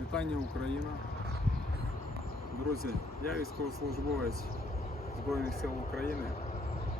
Вітання Україна. Друзі, я військовослужбовець Збройних сил України,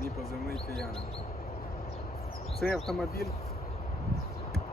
мій позивний киянин. Цей автомобіль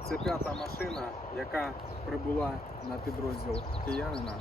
це п'ята машина, яка прибула на підрозділ киянина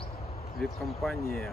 від компанії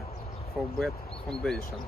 Fowbet Foundation.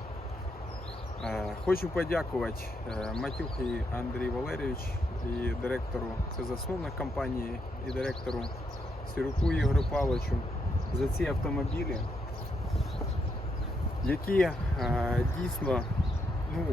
Е, Хочу подякувати е, Матюхі Андрій Валерійович і директору, це засновник компанії і директору Сируку Ігорю Павловичу за ці автомобілі, які е, дійсно ну,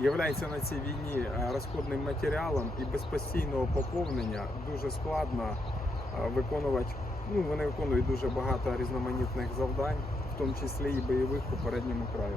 являються на цій війні е, розходним матеріалом і без постійного поповнення дуже складно е, виконувати. Ну, вони виконують дуже багато різноманітних завдань, в тому числі і бойових по передньому краю.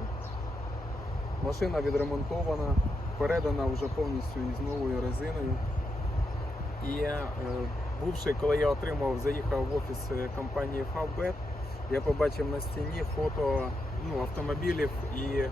Машина відремонтована, передана вже повністю із новою резиною. І е, бувши, коли я отримав, заїхав в офіс е, компанії Favbet, я побачив на стіні фото ну, автомобілів і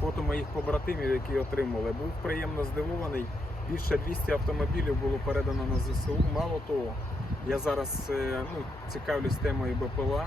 фото моїх побратимів, які отримали. Був приємно здивований. Більше 200 автомобілів було передано на ЗСУ. Мало того, я зараз е, ну, цікавлюсь темою БПЛА.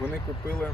Вони купили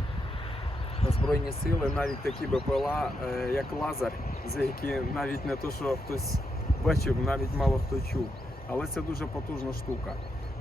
Збройні сили, навіть такі БПЛА, як Лазар, за які навіть не то, що хтось бачив, навіть мало хто чув. Але це дуже потужна штука.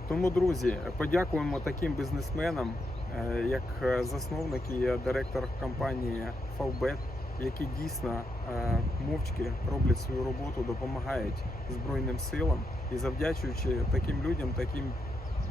Тому, друзі, подякуємо таким бізнесменам, е, як е, засновник і директор компанії Favbet, які дійсно е, мовчки роблять свою роботу, допомагають Збройним силам і завдячуючи таким людям, таким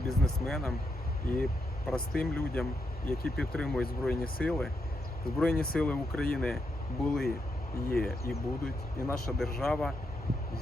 бізнесменам і простим людям, які підтримують Збройні сили. Збройні сили України були, є і будуть, і наша держава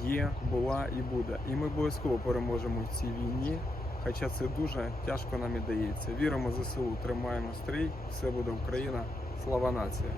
є, була і буде. І ми обов'язково переможемо в цій війні, хоча це дуже тяжко нам і дається. Віримо ЗСУ, тримаємо стрій, все буде Україна, слава нація!